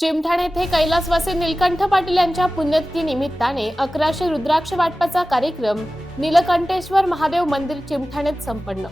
चिमठाण येथे कैलासवासी निलकंठ पाटील यांच्या पुण्यतिथी निमित्ताने अकराशे रुद्राक्ष वाटपाचा कार्यक्रम नीलकंठेश्वर महादेव मंदिर चिमठाण्यात संपन्न.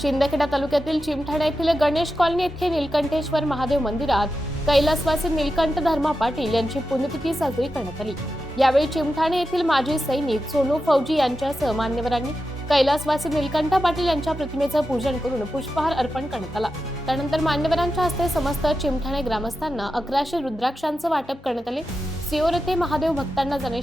शिंदखेडा तालुक्यातील चिमठाणा येथील गणेश कॉलनी येथे नीलकंठेश्वर महादेव मंदिरात कैलासवासी नीलकंठ धर्मा पाटील यांची पुण्यतिथी साजरी करण्यात आली. यावेळी चिमठाणे येथील माजी सैनिक सोनू फौजी यांच्यासह मान्यवरांनी कैलासवासी निलकंठ पाटील यांच्या प्रतिमेचं पूजन करून पुष्पहार अर्पण करण्यात आला. त्यानंतर मान्यवरांच्या हस्ते समस्त चिमठाणे ग्रामस्थांना अकराशे रुद्राक्षांचं वाटप करण्यात आले. सिओर येथे महादेव भक्तांना जाणे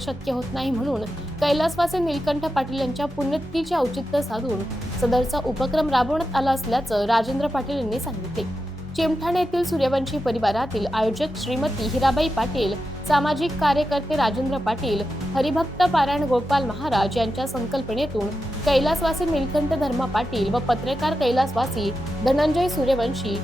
शक्य होत नाही म्हणून कैलासवासी निलकंठ पाटील यांच्या पुण्यतिथीचे औचित्य साधून सदरचा उपक्रम राबवण्यात आला असल्याचं राजेंद्र पाटील यांनी सांगितले. चिमठाणे येथील सूर्यवंशी परिवारातील आयोजक श्रीमती हिराबाई पाटील सामाजिक कार्यकर्ते राजेंद्र पाटील हरिभक्त पारायण गोपाल महाराज यांच्या संकल्पनेतून कैलासवासी निलकंठ धर्मा पाटील व पत्रकार कैलासवासी धनंजय सूर्यवंशी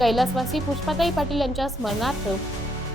कैलासवासी पुष्पाताई पाटील यांच्या स्मरणार्थ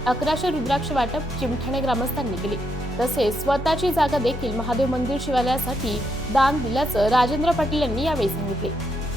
अकराशे रुद्राक्ष वाटप चिमठाणे ग्रामस्थांनी केले. तसेच स्वतःची जागा देखील महादेव मंदिर शिवालयासाठी दान दिल्याचं राजेंद्र पाटील यांनी यावेळी सांगितले.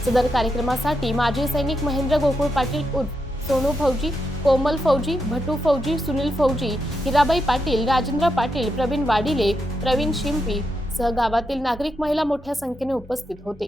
सदर कार्यक्रमासाठी माजी सैनिक महेंद्र गोकुळ पाटील उर्फ सोनू फौजी कोमल फौजी भटू फौजी सुनील फौजी हिराबाई पाटील राजेंद्र पाटील प्रवीण वाडिले प्रवीण शिंपी सह गावातील नागरिक महिला मोठ्या संख्येने उपस्थित होते.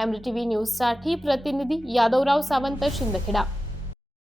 एमडीटीव्ही न्यूजसाठी प्रतिनिधी यादवराव सावंत शिंदखेडा.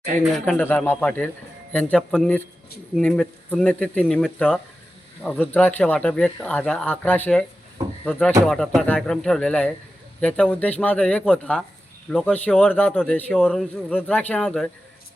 श्री निळकंठ धर्मा पाटील यांच्या पुण्य निमित्त पुण्यतिथी निमित्त रुद्राक्ष वाटप एक हजार अकराशे रुद्राक्ष वाटपचा कार्यक्रम ठेवलेला आहे. याचा उद्देश माझा एक होता. लोक शिवर जात होते. शिवरून रुद्राक्ष नव्हतं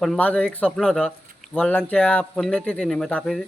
पण माझं एक स्वप्न होतं. वडिलांच्या पुण्यतिथीनिमित्त आपण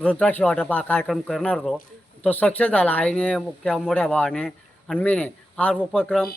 रुद्राक्ष वाटप हा कार्यक्रम करणार होतो. तो सक्सेस झाला. आईने किंवा मोठ्या भावाने आणि मीने. हा उपक्रम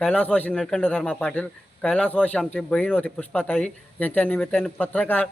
कैलासवासी निळकंठ धर्मा पाटील कैलासवासी आमची बहीण होती पुष्पाताई यांच्या निमित्ताने पत्रकार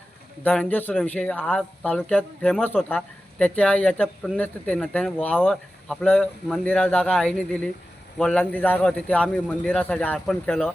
धनंजय सूर्यवंशी हा तालुक्यात फेमस होता. त्याच्या याच्या पुण्यस्थितीनं त्याने वावर आपलं मंदिराला जागा आईने दिली. वडिलांची जागा होती ते आम्ही मंदिरासाठी अर्पण केलं.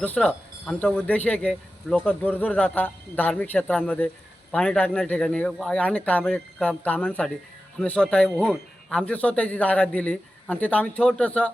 दुसरं आमचा उद्देश आहे की लोक दूरदूर जातात धार्मिक क्षेत्रांमध्ये पाणी टाकण्या ठिकाणी आणि काम काम कामांसाठी. आम्ही स्वतः होऊन आमची स्वतःची जागा दिली आणि तिथं आम्ही छोटंसं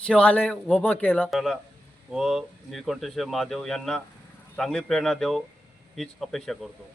शिवालय उभं केलं. व निळकंठेश्वर महादेव यांना चांगली प्रेरणा देव हीच अपेक्षा करतो.